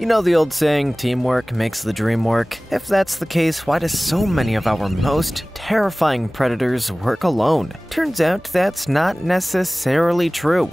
You know the old saying, teamwork makes the dream work? If that's the case, why do so many of our most terrifying predators work alone? Turns out that's not necessarily true.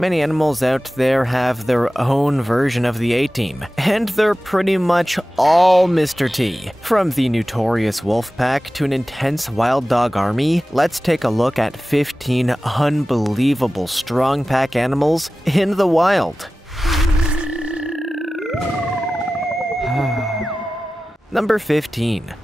Many animals out there have their own version of the A-Team, and they're pretty much all Mr. T. From the notorious wolf pack to an intense wild dog army, let's take a look at 15 unbelievable strong pack animals in the wild. Number 15.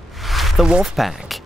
The Wolf Pack.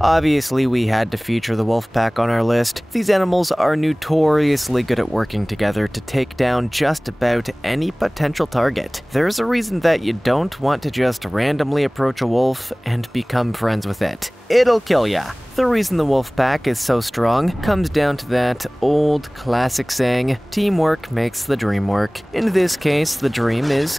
Obviously, we had to feature the wolf pack on our list. These animals are notoriously good at working together to take down just about any potential target. There's a reason that you don't want to just randomly approach a wolf and become friends with it. It'll kill ya. The reason the wolf pack is so strong comes down to that old classic saying, teamwork makes the dream work. In this case, the dream is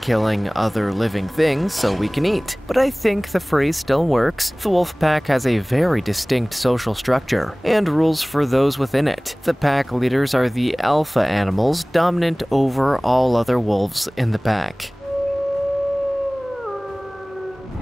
killing other living things so we can eat. But I think the phrase still works. The wolf pack has a very distinct social structure and rules for those within it. The pack leaders are the alpha animals dominant over all other wolves in the pack.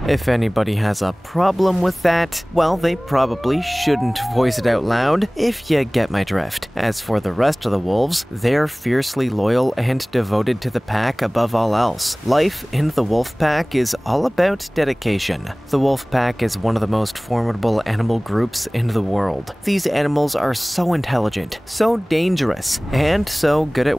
If anybody has a problem with that, well, they probably shouldn't voice it out loud, if you get my drift. As for the rest of the wolves, they're fiercely loyal and devoted to the pack above all else. Life in the wolf pack is all about dedication. The wolf pack is one of the most formidable animal groups in the world. These animals are so intelligent, so dangerous, and so good at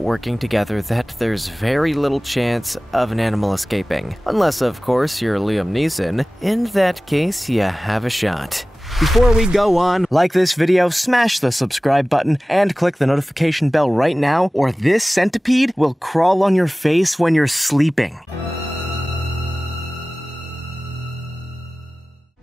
working together that there's very little chance of an animal escaping. Unless, of course, you're Liam Neeson in that case, you have a shot. Before we go on, like this video, smash the subscribe button, and click the notification bell right now, or this centipede will crawl on your face when you're sleeping.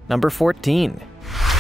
Number 14.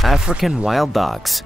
African Wild Dogs.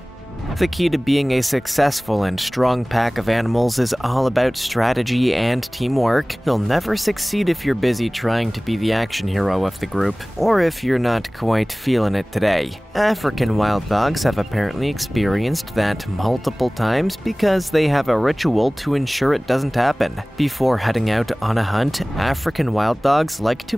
The key to being a successful and strong pack of animals is all about strategy and teamwork. You'll never succeed if you're busy trying to be the action hero of the group, or if you're not quite feeling it today. African wild dogs have apparently experienced that multiple times because they have a ritual to ensure it doesn't happen. Before heading out on a hunt, African wild dogs like to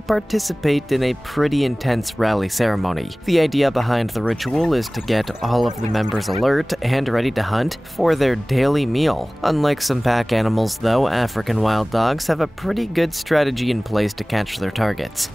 participate in a pretty intense rally ceremony. The idea behind the ritual is to get all of the members alert and ready to hunt for their daily meal. Unlike some pack animals though, African wild dogs have a pretty good strategy in place to catch their targets.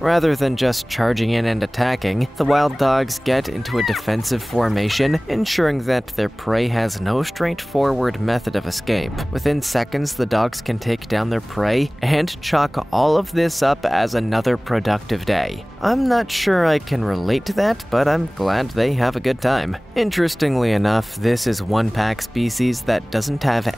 Rather than just charging in and attacking, the wild dogs get into a defensive formation, ensuring that their prey has no straightforward method of escape. Within seconds, the dogs can take down their prey and chalk all of this up as another productive day. I'm not sure I can relate to that, but I'm glad they have a good time. Interestingly enough, this is one pack species that doesn't have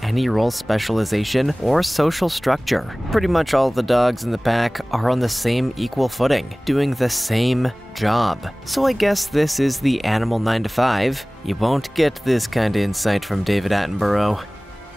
any role specialization or social structure. Pretty much all the dogs in the pack are on the same equal footing, doing the same job. So I guess this is the animal 9 to 5. You won't get this kind of insight from David Attenborough.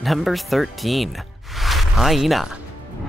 Number 13. Hyena.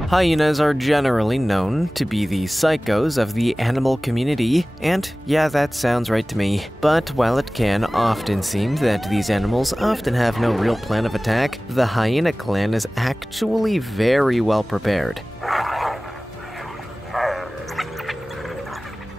Hyenas are generally known to be the psychos of the animal community, and yeah, that sounds right to me. But while it can often seem that these animals often have no real plan of attack, the hyena clan is actually very well prepared.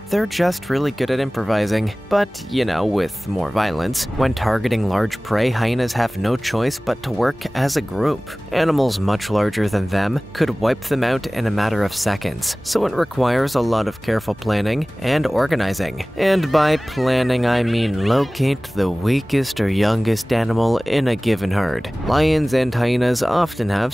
They're just really good at improvising, but, you know, with more violence. When targeting large prey, hyenas have no choice but to work as a group. Animals much larger than them could wipe them out in a matter of seconds, so it requires a lot of careful planning and organizing. And by planning, I mean locate the weakest or youngest animal in a given herd. Lions and hyenas often have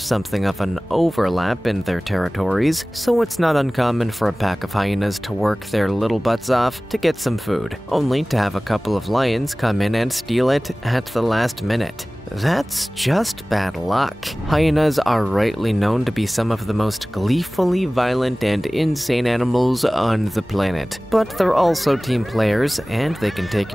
something of an overlap in their territories, so it's not uncommon for a pack of hyenas to work their little butts off to get some food, only to have a couple of lions come in and steal it at the last minute. That's just bad luck. Hyenas are rightly known to be some of the most gleefully violent and insane animals on the planet. But they're also team players, and they can take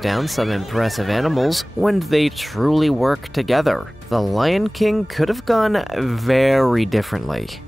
down some impressive animals when they truly work together. The Lion King could have gone very differently.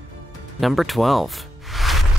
Number 12.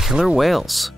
Killer Whales.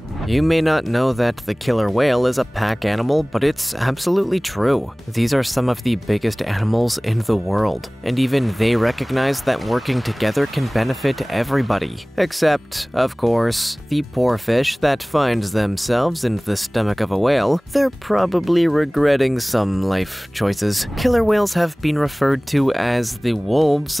You may not know that the killer whale is a pack animal, but it's absolutely true. These are some of the biggest animals in the world, and even they recognize that working together can benefit everybody. Except, of course, the poor fish that finds themselves in the stomach of a whale. They're probably regretting some life choices. Killer whales have been referred to as the wolves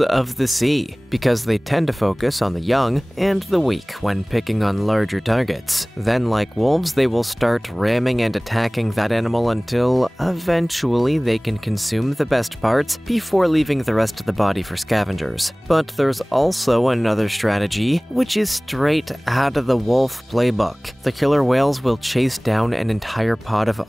of the sea because they tend to focus on the young and the weak when picking on larger targets. Then, like wolves, they will start ramming and attacking that animal until eventually they can consume the best parts before leaving the rest of the body for scavengers. But there's also another strategy, which is straight out of the wolf playbook. The killer whales will chase down an entire pod of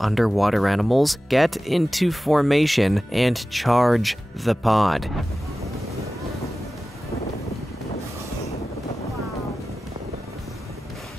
underwater animals, get into formation, and charge the pod.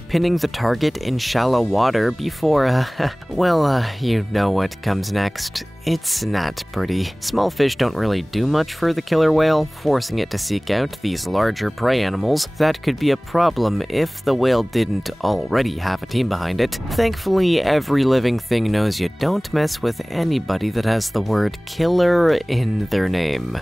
Pinning the target in shallow water before, uh, well, uh, you know what comes next. It's not pretty. Small fish don't really do much for the killer whale, forcing it to seek out these larger prey animals. That could be a problem if the whale didn't already have a team behind it. Thankfully, every living thing knows you don't mess with anybody that has the word killer in their name.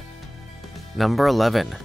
Number 11.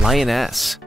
Lioness.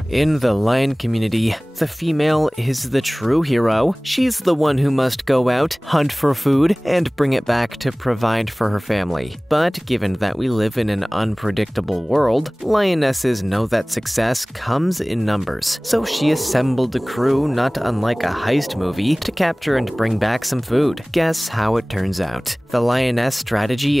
In the lion community, the female is the true hero. She's the one who must go out, hunt for food, and bring it back to provide for her family. But given that we live in an unpredictable world, lionesses know that success comes in numbers. So she assembled a crew not unlike a heist movie to capture and bring back some food. Guess how it turns out. The lioness strategy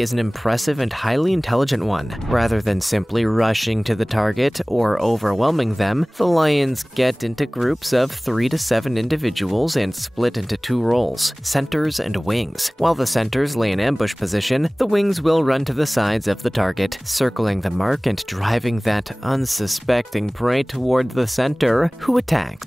is an impressive and highly intelligent one. Rather than simply rushing to the target or overwhelming them, the lions get into groups of 3 to 7 individuals and split into two roles, centers and wings. While the centers lay in ambush position, the wings will run to the sides of the target, circling the mark and driving that unsuspecting prey toward the center, who attacks.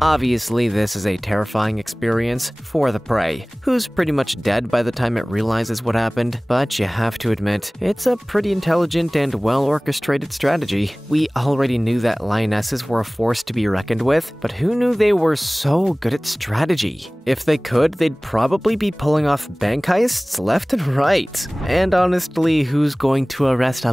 Obviously, this is a terrifying experience for the prey, who's pretty much dead by the time it realizes what happened, but you have to admit, it's a pretty intelligent and well-orchestrated strategy. We already knew that lionesses were a force to be reckoned with, but who knew they were so good at strategy? If they could, they'd probably be pulling off bank heists left and right. And honestly, who's going to arrest a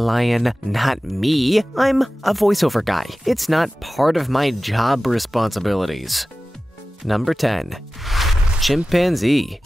lion? Not me. I'm a voiceover guy. It's not part of my job responsibilities. Number 10. Chimpanzee.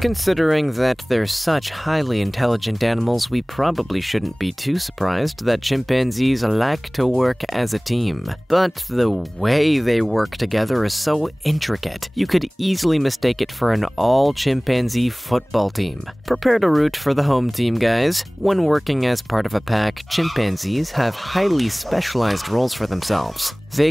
Considering that they're such highly intelligent animals, we probably shouldn't be too surprised that chimpanzees like to work as a team. But the way they work together is so intricate, you could easily mistake it for an all-chimpanzee football team. Prepare to root for the home team, guys. When working as part of a pack, chimpanzees have highly specialized roles for themselves. They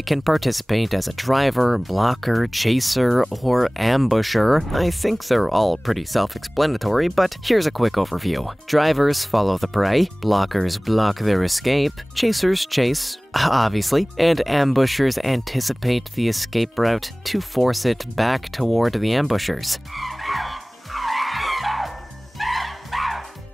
can participate as a driver, blocker, chaser, or ambusher. I think they're all pretty self-explanatory, but here's a quick overview. Drivers follow the prey, blockers block their escape, chasers chase, obviously, and ambushers anticipate the escape route to force it back toward the ambushers.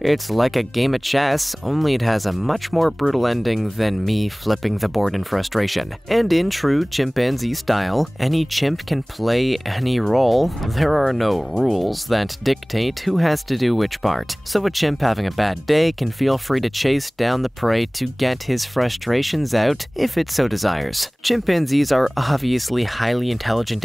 It's like a game of chess, only it has a much more brutal ending than me flipping the board in frustration. And in true chimpanzee style, any chimp can play any role. There are no rules that dictate who has to do which part. So a chimp having a bad day can feel free to chase down the prey to get his frustrations out if it so desires. Chimpanzees are obviously highly intelligent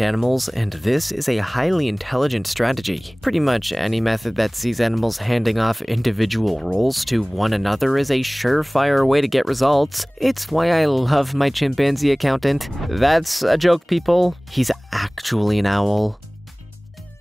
animals, and this is a highly intelligent strategy. Pretty much any method that sees animals handing off individual roles to one another is a surefire way to get results. It's why I love my chimpanzee accountant. That's a joke, people. He's actually an owl.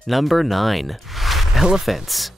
Number 9. Elephants.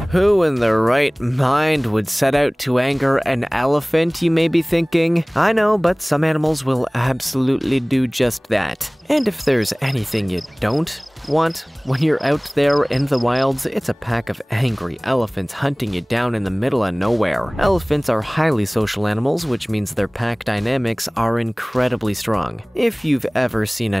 Who in their right mind would set out to anger an elephant, you may be thinking? I know, but some animals will absolutely do just that. And if there's anything you don't Want? When you're out there in the wilds, it's a pack of angry elephants hunting you down in the middle of nowhere. Elephants are highly social animals, which means their pack dynamics are incredibly strong. If you've ever seen a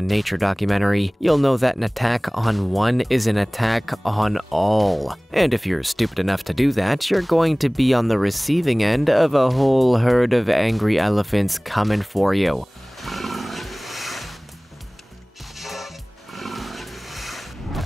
nature documentary, you'll know that an attack on one is an attack on all. And if you're stupid enough to do that, you're going to be on the receiving end of a whole herd of angry elephants coming for you.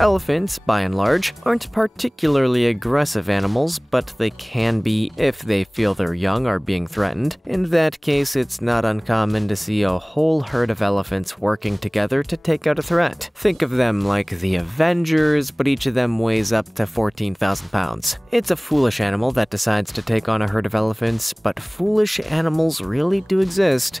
Elephants, by and large, aren't particularly aggressive animals, but they can be if they feel their young are being threatened. In that case, it's not uncommon to see a whole herd of elephants working together to take out a threat. Think of them like the Avengers, but each of them weighs up to 14,000 pounds. It's a foolish animal that decides to take on a herd of elephants, but foolish animals really do exist.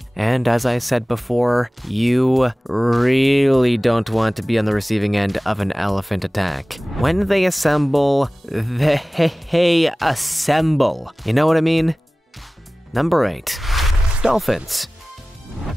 And as I said before, you really don't want to be on the receiving end of an elephant elephant attack. When they assemble, they assemble. You know what I mean? Number 8. Dolphins.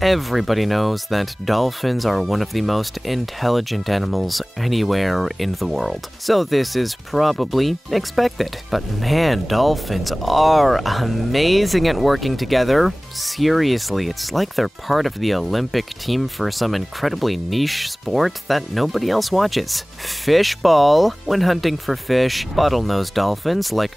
Everybody knows that dolphins are one of the most intelligent animals anywhere in the world. So this is probably expected. But man, dolphins are amazing at working together. Seriously, it's like they're part of the Olympic team for some incredibly niche sport that nobody else watches. Fishball. When hunting for fish, bottlenose dolphins like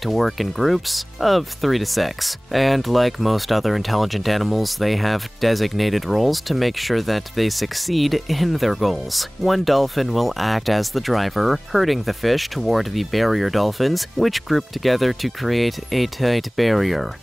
to work in groups of 3 to 6. And like most other intelligent animals, they have designated designated roles to make sure that they succeed in their goals. One dolphin will act as the driver, herding the fish toward the barrier dolphins, which group together to create a tight barrier.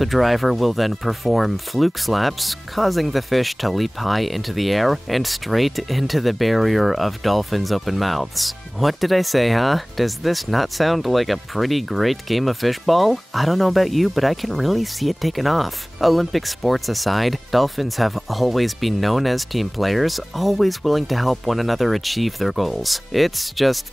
The driver will then perform fluke slaps, causing the fish to leap high into the air and straight into the barrier of dolphins' open mouths. What did I say, huh? Does this not sound like a pretty great game of fishball? I don't know about you, but I can really see it taking off. Olympic sports aside, dolphins have always been known as team players, always willing to help one another achieve their goals. It's just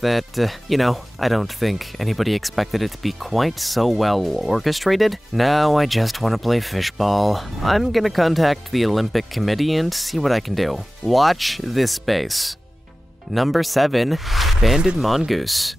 that, uh, you know, I don't think anybody expected it to be quite so well orchestrated. Now I just want to play fishball. I'm gonna contact the Olympic Committee and see what I can do. Watch this space. Number 7. Banded Mongoose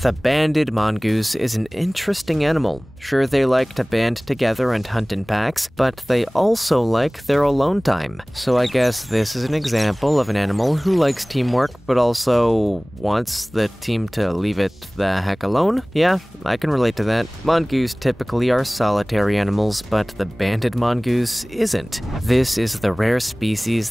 the banded mongoose is an interesting animal. Sure, they like to band together and hunt in packs, but they also like their alone time. So I guess this is an example of an animal who likes teamwork, but also wants the team to leave it the heck alone? Yeah, I can relate to that. Mongoose typically are solitary animals, but the banded mongoose isn't. This is the rare species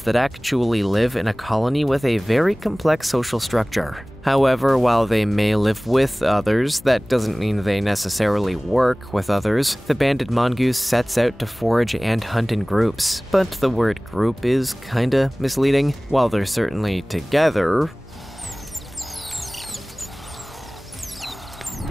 that actually live in a colony with a very complex social structure. However, while they may live with others, that doesn't mean they necessarily work with others. The banded mongoose sets out to forage and hunt in groups, but the word group is kinda misleading. While they're certainly together,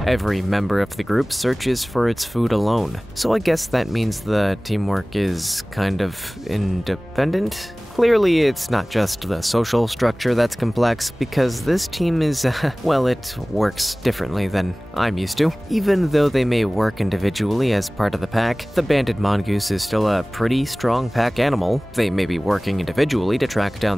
Every member of the group searches for its food alone, so I guess that means the teamwork is kind of independent? Clearly, it's not just the social structure that's complex, because this team is, well, it works differently than I'm used to. Even though they may work individually as part of the pack, the banded mongoose is still a pretty strong pack animal. They may be working individually to track down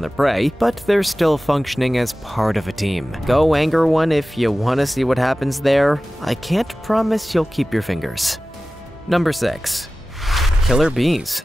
their prey, but they're still functioning as part of a team. Go anger one if you want to see what happens there. I can't promise you'll keep your fingers. Number 6. Killer Bees.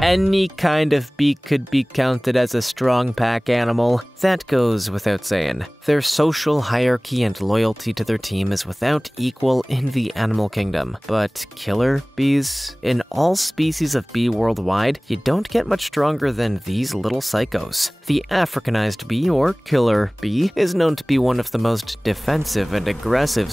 Any kind of bee could be counted as a strong pack animal. That goes without saying. Their social hierarchy and loyalty to their team is without equal in the animal kingdom. But killer bees? In all species of bee worldwide, you don't get much stronger than these little psychos. The Africanized bee, or killer bee, is known to be one of the most defensive and aggressive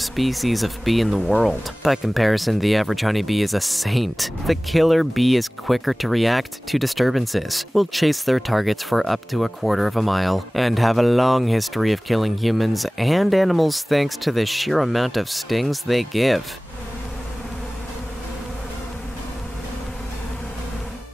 species of bee in the world. By comparison, the average honeybee is a saint. The killer bee is quicker to react to disturbances, will chase their targets for up to a quarter of a mile, and have a long history of killing humans and animals thanks to the sheer amount of stings they give.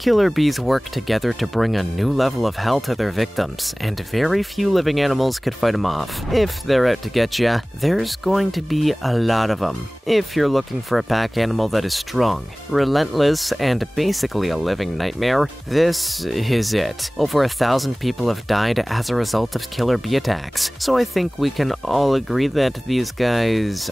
Killer bees work together to bring a new level of hell to their victims, and very few living animals could fight them off. If they're out to get ya, there's going to be a lot of them. If you're looking for a pack animal that is strong, relentless, and basically a living nightmare, this is it. Over a thousand people have died as a result of killer bee attacks, so I think we can all agree that these guys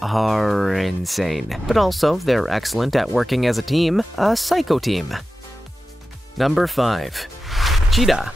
are insane. But also, they're excellent at working as a team, a psycho team. Number 5. Cheetah.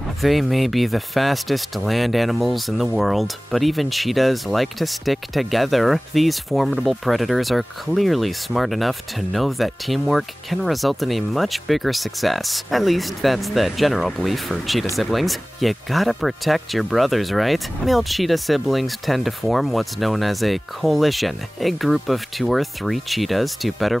They may be the fastest land animals in the world, but even cheetahs like to stick together. These formidable predators are clearly smart enough to know that teamwork can result in a much bigger success. At least that's the general belief for cheetah siblings. You gotta protect your brothers, right? Male cheetah siblings tend to form what's known as a coalition, a group of two or three cheetahs to better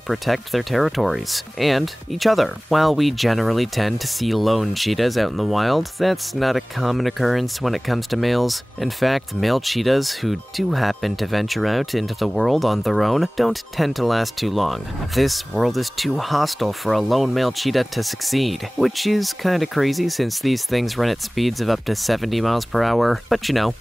protect their territories and each other. While we generally tend to see lone cheetahs out in the wild, that's not a common occurrence when it comes to males. In fact, male cheetahs who do happen to venture out into the world on their own don't tend to last too long. This world is too hostile for a lone male cheetah to succeed, which is kinda crazy since these things run at speeds of up to 70 miles per hour. But you know,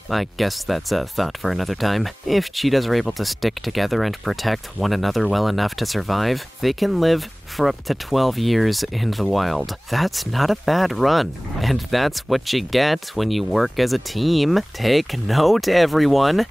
I guess that's a thought for another time. If cheetahs are able to stick together and protect one another well enough to survive, they can live for up to 12 years in the wild. That's not a bad run. And that's what you get when you work as a team. Take note, everyone.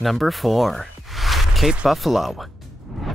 Number 4. Cape Buffalo.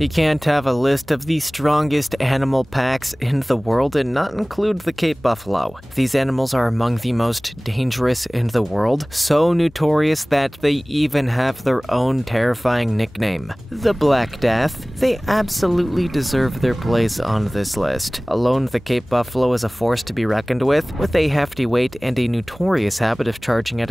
You can't have a list of the strongest animal packs in the world and not include the Cape Buffalo. These animals are among the most dangerous in the world, so notorious that they even have their own terrifying nickname, the Black Death. They absolutely deserve their place on this list. Alone, the Cape Buffalo is a force to be reckoned with, with a hefty weight and a notorious habit of charging at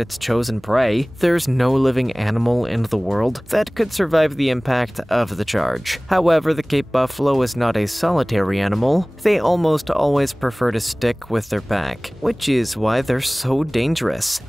its chosen prey. There's no living animal in the world that could survive the impact of the charge. However, the Cape Buffalo is not a solitary animal. They almost always prefer to stick with their pack, which is why they're so dangerous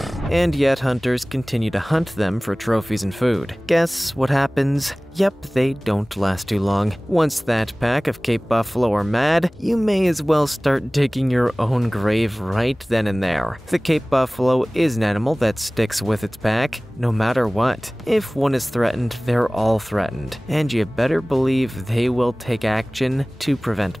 and yet hunters continue to hunt them for trophies and food. Guess what happens? Yep, they don't last too long. Once that pack of Cape Buffalo are mad, you may as well start digging your own grave right then and there. The Cape Buffalo is an animal that sticks with its pack, no matter what. If one is threatened, they're all threatened, and you better believe they will take action to prevent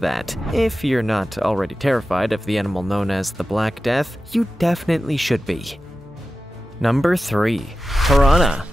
that. If you're not already terrified of the animal known as the Black Death, you definitely should be. Number 3. Piranha.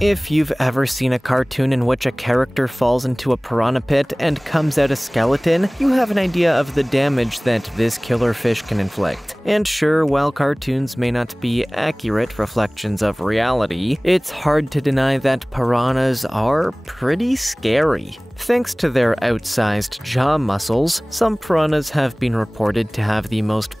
If you've ever seen a cartoon in which a character falls into a piranha pit and comes out a skeleton, you have an idea of the damage that this killer fish can inflict. And sure, while cartoons may not be accurate reflections of reality, it's hard to deny that piranhas are pretty scary. Thanks to their outsized jaw muscles, some piranhas have been reported to have the most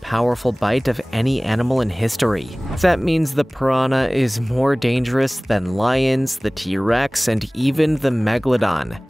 powerful bite of any animal in history. That means the piranha is more dangerous than lions, the T-Rex, and even the Megalodon.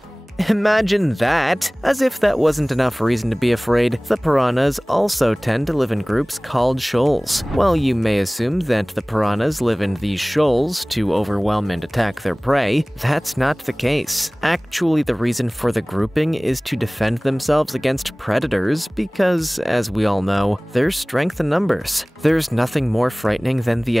Imagine that! As if that wasn't enough reason to be afraid, the piranhas also tend to live in groups called shoals. While you may assume that the piranhas live in these shoals to overwhelm and attack their prey, that's not the case. Actually, the reason for the grouping is to defend themselves against predators because, as we all know, there's strength in numbers. There's nothing more frightening than the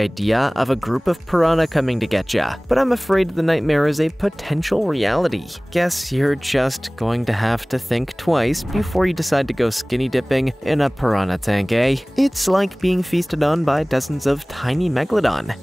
idea of a group of piranha coming to get ya, but I'm afraid the nightmare is a potential reality. Guess you're just going to have to think twice before you decide to go skinny dipping in a piranha tank, eh? It's like being feasted on by dozens of tiny megalodon.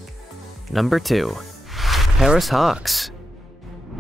Number 2. Harris Hawks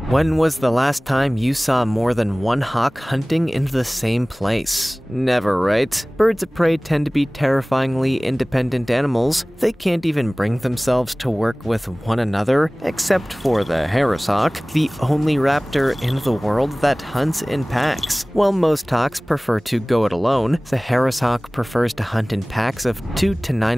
when was the last time you saw more than one hawk hunting in the same place? Never, right? Birds of prey tend to be terrifyingly independent animals. They can't even bring themselves to work with one another, except for the Harris hawk, the only raptor in the world that hunts in packs. While most hawks prefer to go it alone, the Harris hawk prefers to hunt in packs of 2 to 9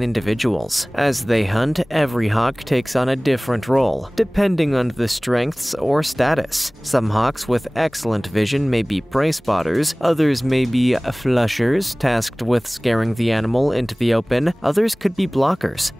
individuals. As they hunt, every hawk takes on a different role, depending on the strengths or status. Some hawks with excellent vision may be prey spotters, others may be flushers, tasked with scaring the animal into the open, others could be blockers.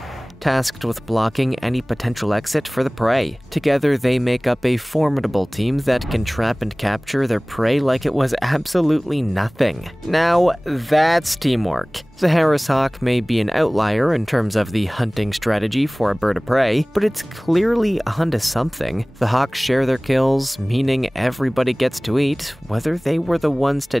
tasked with blocking any potential exit for the prey. Together, they make up a formidable team that can trap and capture their prey like it was absolutely nothing. Now, that's teamwork. The Harris Hawk may be an outlier in terms of the hunting strategy for a bird of prey, but it's clearly onto something. The Hawks share their kills, meaning everybody gets to eat, whether they were the ones to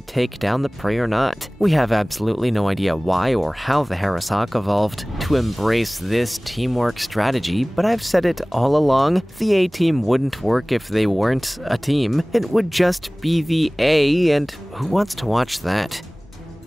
take down the prey or not. We have absolutely no idea why or how the Harris Hawk evolved to embrace this teamwork strategy, but I've said it all along, the A-team wouldn't work if they weren't a team. It would just be the A, and who wants to watch that?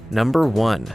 Number 1.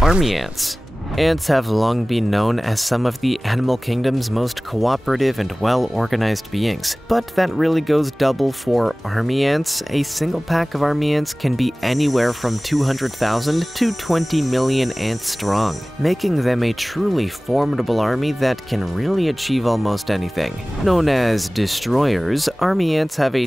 Army Ants Ants have long been known as some of the animal kingdom's most cooperative and well-organized beings, but that really goes double for army ants. A single pack of army ants can be anywhere from 200,000 to 20 million ants strong, making them a truly formidable army that can really achieve almost anything. Known as destroyers, army ants have a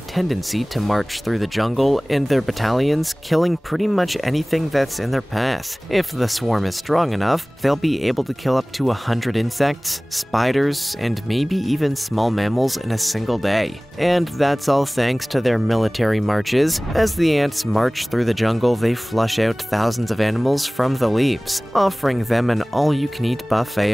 tendency to march through the jungle in their battalions, killing pretty much anything that's in their path. If the swarm is strong enough, they'll be able to kill up to 100 insects, spiders, and maybe even small mammals in a single day. And that's all thanks to their military marches. As the ants march through the jungle, they flush out thousands of animals from the leaves, offering them an all-you-can-eat buffet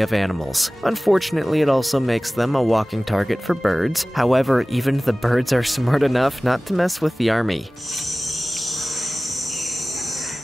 of animals. Unfortunately, it also makes them a walking target for birds. However, even the birds are smart enough not to mess with the army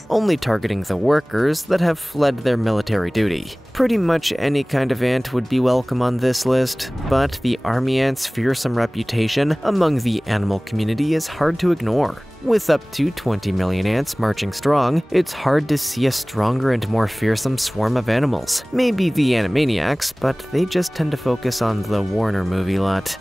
only targeting the workers that have fled their military duty. Pretty much any kind of ant would be welcome on this list, but the army ant's fearsome reputation among the animal community is hard to ignore. With up to 20 million ants marching strong, it's hard to see a stronger and more fearsome swarm of animals. Maybe the Animaniacs, but they just tend to focus on the Warner movie lot.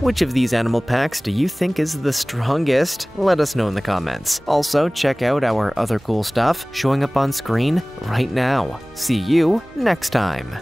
Which of these animal packs do you think is the strongest? Let us know in the comments. Also, check out our other cool stuff showing up on screen right now. See you next time.